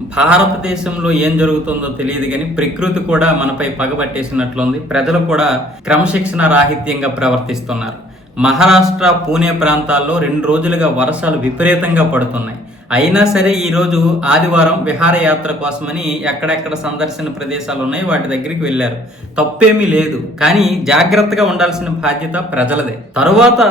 భారతదేశంలో ఏం జరుగుతుందో తెలియదు కానీ ప్రకృతి కూడా మనపై పగబట్టేసినట్లుంది ప్రజలు కూడా క్రమశిక్షణ రాహిత్యంగా ప్రవర్తిస్తున్నారు. మహారాష్ట్ర పూణే ప్రాంతాల్లో రెండు రోజులుగా వర్షాలు విపరీతంగా పడుతున్నాయి. అయినా సరే ఈరోజు ఆదివారం విహారయాత్ర కోసమని ఎక్కడెక్కడ సందర్శన ప్రదేశాలు ఉన్నాయి వాటి దగ్గరికి వెళ్ళారు. తప్పేమీ లేదు. కానీ జాగ్రత్తగా ఉండాల్సిన బాధ్యత ప్రజలదే. తరువాత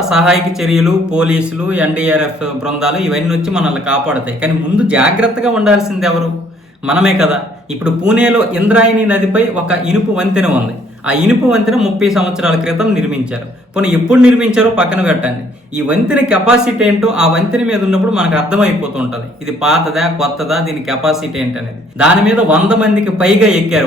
సహాయక చర్యలు పోలీసులు ఎన్డీఆర్ఎఫ్ బృందాలు ఇవన్నీ వచ్చి మనల్ని కాపాడుతాయి. కానీ ముందు జాగ్రత్తగా ఉండాల్సింది ఎవరు? మనమే కదా. ఇప్పుడు పూణేలో ఇంద్రాయణి నదిపై ఒక ఇనుపు వంతెన ఉంది. ఆ ఇనుప వంతెన ముప్పై సంవత్సరాల క్రితం నిర్మించారు. పోనీ ఎప్పుడు నిర్మించారో పక్కన పెట్టండి. ఈ వంతెన కెపాసిటీ ఏంటో ఆ వంతెన మీద ఉన్నప్పుడు మనకు అర్థమైపోతుంటుంది. ఇది పాతదా కొత్తదా దీని కెపాసిటీ ఏంటనేది. దాని మీద వంద మందికి పైగా ఎక్కారు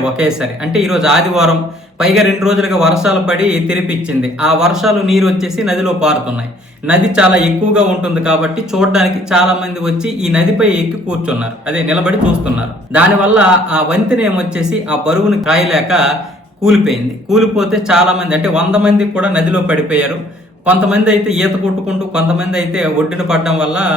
ఒకేసారి. అంటే ఈరోజు ఆదివారం పైగా రెండు రోజులుగా వర్షాలు పడి తెరిపించింది. ఆ వర్షాలు నీరు వచ్చేసి నదిలో పారుతున్నాయి. నది చాలా ఎక్కువగా ఉంటుంది కాబట్టి చూడడానికి చాలా మంది వచ్చి ఈ నదిపై ఎక్కి కూర్చున్నారు. అదే నిలబడి చూస్తున్నారు. దానివల్ల ఆ వంతెన ఏమొచ్చేసి ఆ బరువును కాయలేక కూలిపోయింది. కూలిపోతే చాలామంది అంటే వంద మంది కూడా నదిలో పడిపోయారు. కొంతమంది అయితే ఈత కొట్టుకుంటూ కొంతమంది అయితే ఒడ్డున పడడం వల్ల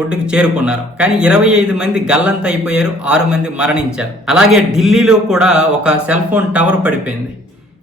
ఒడ్డుకు చేరుకున్నారు. కానీ ఇరవై ఐదు మంది గల్లంత అయిపోయారు ఆరు మంది మరణించారు. అలాగే ఢిల్లీలో కూడా ఒక సెల్ ఫోన్ టవర్ పడిపోయింది.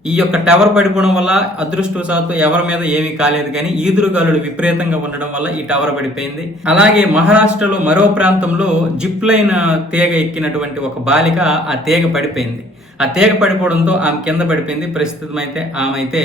ఈ యొక్క టవర్ పడిపోవడం వల్ల అదృష్టవశాత్తు ఎవరి మీద ఏమీ కాలేదు కానీ ఈదురుగాలులు విపరీతంగా ఉండడం వల్ల ఈ టవర్ పడిపోయింది. అలాగే మహారాష్ట్రలో మరో ప్రాంతంలో జిప్ లైన్ తీగ ఎక్కినటువంటి ఒక బాలిక ఆ తీగ పడిపోయింది. ఆ తీగ పడిపోవడంతో ఆమె కింద పడిపోయింది. ప్రస్తుతం అయితే ఆమె అయితే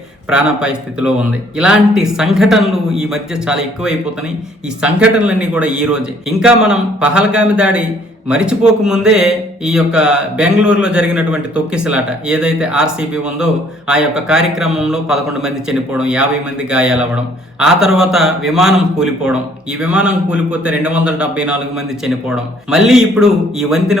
ప్రాణాపాయ స్థితిలో ఉంది. ఇలాంటి సంఘటనలు ఈ మధ్య చాలా ఎక్కువైపోతున్నాయి. ఈ సంఘటనలన్నీ కూడా ఈ రోజే. ఇంకా మనం పహల్గామి దాడి మరిచిపోకముందే ఈ యొక్క బెంగళూరులో జరిగినటువంటి తొక్కిసలాట ఏదైతే ఆర్సీబీ ఉందో ఆ యొక్క కార్యక్రమంలో పదకొండు మంది చనిపోవడం యాభై మంది గాయాలవ్వడం ఆ తర్వాత విమానం కూలిపోవడం ఈ విమానం కూలిపోతే రెండు వందల డెబ్బై నాలుగు మంది చనిపోవడం మళ్ళీ ఇప్పుడు ఈ వంతెన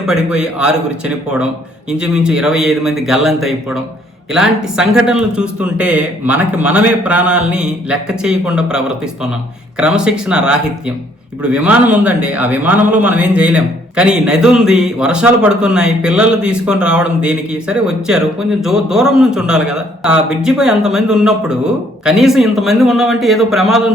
పడిపోయి ఆరుగురు చనిపోవడం ఇంచుమించు ఇరవై ఐదు మంది గల్లంత అయిపోవడం ఇలాంటి సంఘటనలు చూస్తుంటే మనకి మనమే ప్రాణాలని లెక్క చేయకుండా ప్రవర్తిస్తున్నాం. క్రమశిక్షణ రాహిత్యం. ఇప్పుడు విమానం ఉందండి ఆ విమానంలో మనం ఏం చేయలేం. కానీ నది ఉంది వర్షాలు పడుతున్నాయి పిల్లలు తీసుకొని రావడం దేనికి? సరే వచ్చారు. కొంచెం జో దూరం నుంచి ఉండాలి కదా. ఆ బ్రిడ్జి పై అంతమంది ఉన్నప్పుడు కనీసం ఇంతమంది ఉన్నామంటే ఏదో ప్రమాదం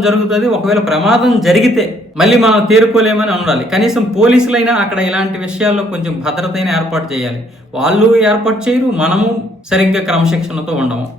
జరుగుతుంది. ఒకవేళ ప్రమాదం జరిగితే మళ్ళీ మనం తేరుకోలేమని ఉండాలి. కనీసం పోలీసులైనా అక్కడ ఇలాంటి విషయాల్లో కొంచెం భద్రతైన ఏర్పాటు చేయాలి. వాళ్ళు ఏర్పాటు చేయరు. మనము సరిగ్గా క్రమశిక్షణతో ఉండము.